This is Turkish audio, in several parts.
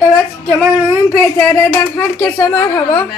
Evet, Kemal Oyun PTR'den herkese merhaba.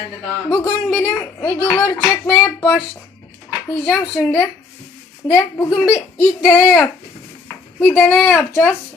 Bugün bilim videoları çekmeye başlayacağım şimdi. De bugün bir ilk deney yap. Bir deney yapacağız.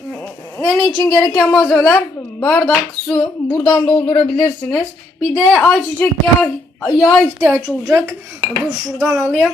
Ne için gereken malzemeler? Bardak, su. Buradan doldurabilirsiniz. Bir de ayçiçek yağı, yağ ihtiyaç olacak. Dur şuradan alayım.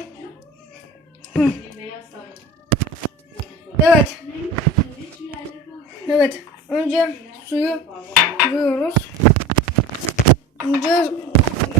Evet. Evet. Önce suyu koyuyoruz. Önce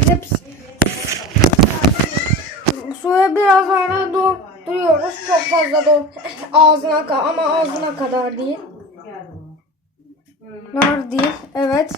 hepsi suya biraz ara dolduruyoruz. Çok fazla dol ağzına kadar ama ağzına kadar değil. Nar değil. Evet.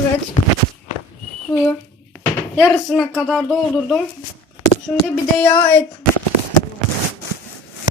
Evet. Suyu yarısına kadar doldurdum. Şimdi bir de yağ et.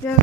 Biraz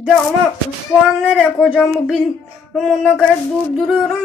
bir de ama şu an nereye koyacağım bu bilmiyorum. Ondan kadar durduruyorum.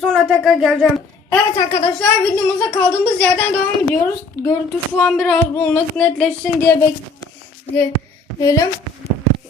Sonra tekrar geleceğim. Evet arkadaşlar videomuza kaldığımız yerden devam ediyoruz. Görüntü şu an biraz bulanık netleşsin diye bekleyelim.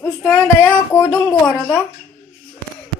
Üstüne de yağ koydum bu arada.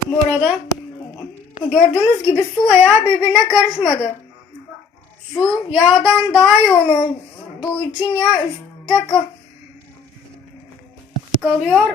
Bu arada. Gördüğünüz gibi su ve yağ birbirine karışmadı. Su yağdan daha yoğun olduğu için yağ üstte ka- kalıyor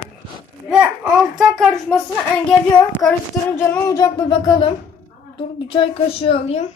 ve alta karışmasını engelliyor. Karıştırınca ne olacak bir bakalım. Dur bir çay kaşığı alayım.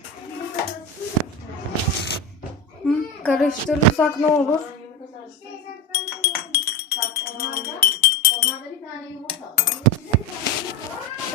Hı, karıştırırsak ne olur?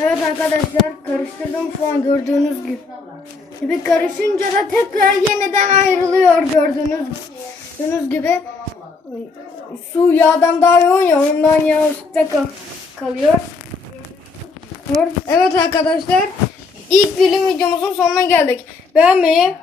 Evet arkadaşlar karıştırdım şu an gördüğünüz gibi. Bir karışınca da tekrar yeniden ayrılıyor gördüğünüz, gibi. Su yağdan daha yoğun ya ondan yağ kal- kalıyor. Evet arkadaşlar ilk bilim videomuzun sonuna geldik. Beğenmeyi,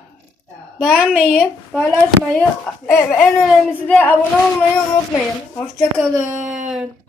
beğenmeyi, paylaşmayı, e, en önemlisi de abone olmayı unutmayın. Hoşçakalın.